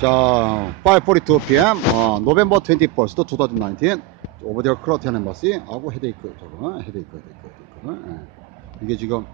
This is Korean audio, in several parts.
자, 5:42 p.m. 어, November 21st, 2019. Over there, Croatian Embassy. 하고 headache, 저거, headache, headache, headache. 예. 이게 지금,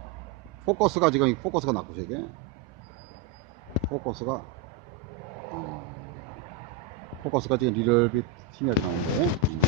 포커스가 지금, 이 포커스가 났고요, 이게. 포커스가, 어, 포커스가 지금 리얼빛 팀이하게 나오는데, 음.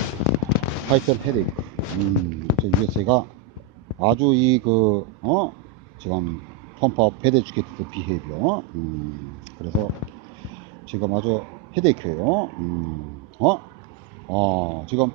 하여튼 headache. 음, 저 USA가 아주 이, 그, 어, 지금, 펌프업 페데주케이트 비헤이비어. 음, 그래서, 지금 아주 헤데이크예요. 음, 어? 어, 지금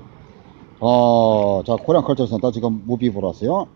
어, 자, 코리안 컬처 센터 지금 무비 보러 왔어요.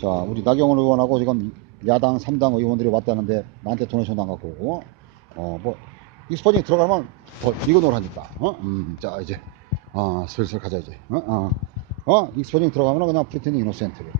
자, 우리 나경원 의원하고 지금 야당 3당 의원들이 왔다는데 나한테 도네이션 당갖고 어, 뭐 익스포징 들어가면 더 이거 하니까 어? 음, 자, 이제 아, 슬슬 가자 이제. 어? 어. 어? 익스포징 들어가면 그냥 프리텐딩 이노센트를.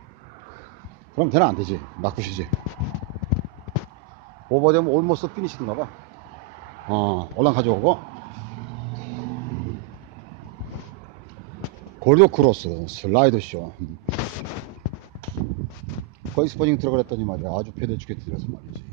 그럼 되나 안 되지. 막구시지. 오버되면 올모스트 피니시든가 봐. 어, 올랑 가져오고. 골드 크로스, 슬라이드 쇼. 음. 거기 스포닝 들어가랬더니 말이야. 아주 패대주게 들어서 말이지.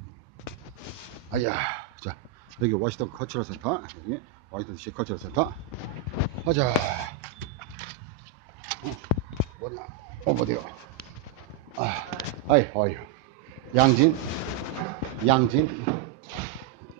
아야, 자, 여기 워싱턴 커처럴 센터. 여기 워싱턴 시 커처럴 센터. 가자. 어, 뭐냐, 어, 어디요? 아, 아이, 어이. 양진, 양진,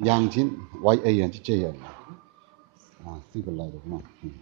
양진, Y-A-N-G, J-I. 아, 싱글 라이더구나. 음.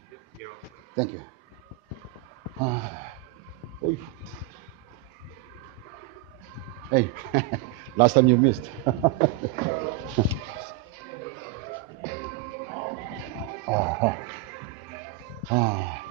땡큐. 아, 어이. Hey, last time you missed. 아, 아,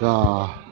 자,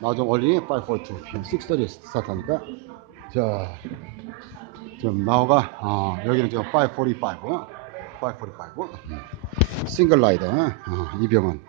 나 좀 early 542 p.m. 6:30 start 하니까, 자, 지금 나오가, 어, 여기는 지금 545, 545, 싱글 라이더, 어, 이병헌.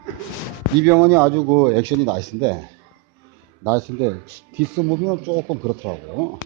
이병헌이 아주 그 액션이 nice인데, nice인데, this movie는 조금 그렇더라고.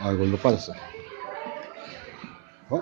아이고, 이거 빠졌어. 어?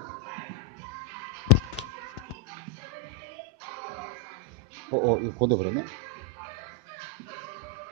어, 어, 이거 고대 버렸네?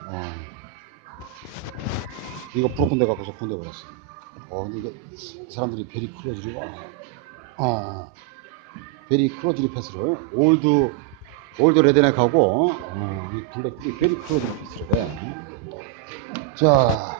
어. 이거 데 갖고서 군대 버렸어. 어, 근데 이게 사람들이 very closely 와. 어. very closely 패스를 old old redneck하고 어, 이 black이 very closely 패스를 해. 자,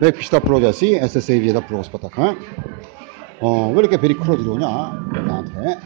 백피시다 프로제시 SSAB에다 프로고 스파타카. 어, 왜 이렇게 베리 클로즈리 오냐? 나한테.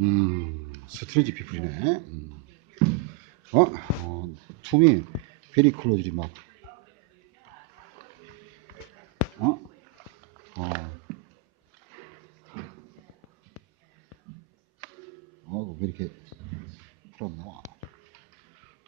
음, 스트레지 피플이네. 음. 어? 어, 툼이 베리 클로즈리 막. 어? 어. 어, 왜 이렇게 풀었나? 어?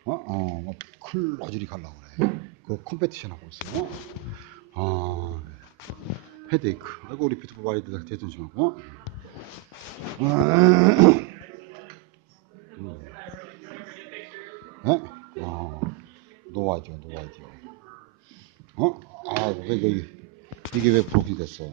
어, 뭐, 클로즈리 가려고 그래. 그 컴페티션 하고 있어요. 아, 헤데이크. 아이고, 우리 피트 프로바이드가 대존심하고. 음. 에? 어, 노 아이디어, 노 아이디어. 어? 아, 왜, 이게, 이게 왜 브로킹 됐어?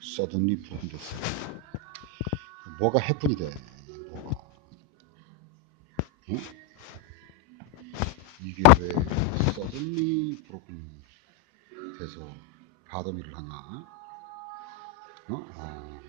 서든리 브로킹 됐어. 뭐가 happen이 돼? 이게 왜 suddenly broken 돼서 bother me를 하냐? 어? 아,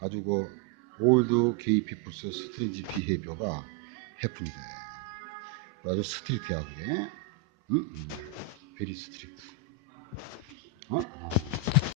아주 그, old gay people's strange behavior가 happen이 돼. 아주 strange야, 그게. 응? 응. very strange. 어? 어.